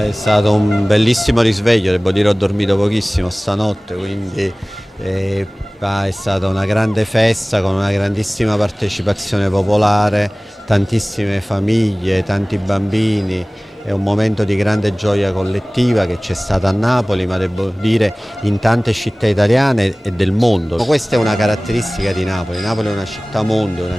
È stato un bellissimo risveglio, devo dire ho dormito pochissimo stanotte, quindi eh, è stata una grande festa con una grandissima partecipazione popolare, tantissime famiglie, tanti bambini, è un momento di grande gioia collettiva che c'è stata a Napoli, ma devo dire in tante città italiane e del mondo. Questa è una caratteristica di Napoli, Napoli è una città mondo, una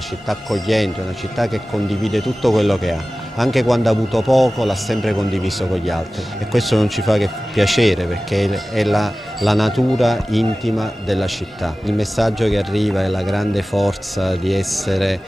città accogliente, una città che condivide tutto quello che ha anche quando ha avuto poco l'ha sempre condiviso con gli altri e questo non ci fa che piacere perché è la, la, natura intima della città. Il messaggio che arriva è la grande forza di essere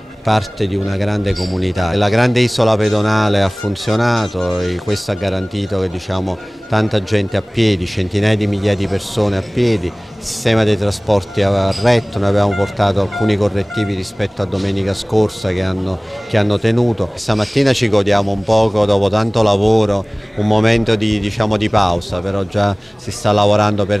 parte di una grande comunità. La grande isola pedonale ha funzionato e questo ha garantito che diciamo, tanta gente a piedi, centinaia di migliaia di persone a piedi, il sistema dei trasporti ha retto, noi abbiamo portato alcuni correttivi rispetto a domenica scorsa che hanno, che hanno tenuto. Stamattina ci godiamo un poco dopo tanto lavoro, un momento di, diciamo, di pausa, però già si sta lavorando per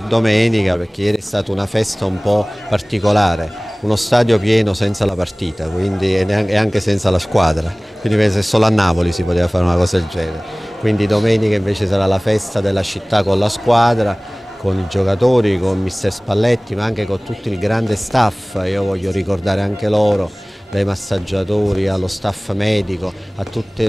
domenica perché ieri è stata una festa un po' particolare uno stadio pieno senza la partita quindi, e anche senza la squadra, quindi penso che solo a Napoli si poteva fare una cosa del genere. Quindi domenica invece sarà la festa della città con la squadra, con i giocatori, con mister Spalletti, ma anche con tutto il grande staff, io voglio ricordare anche loro dai massaggiatori allo staff medico, a tutte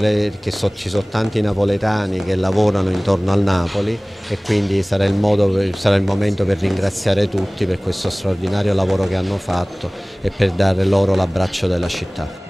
le, che so, ci sono tanti napoletani che lavorano intorno al Napoli e quindi sarà il, modo, sarà il momento per ringraziare tutti per questo straordinario lavoro che hanno fatto e per dare loro l'abbraccio della città.